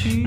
she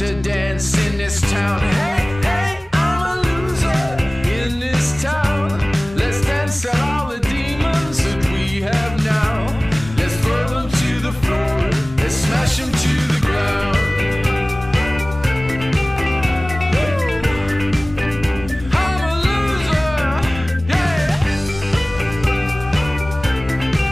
to dance in this town. Hey!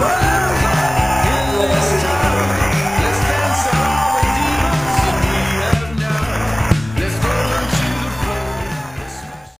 Woo!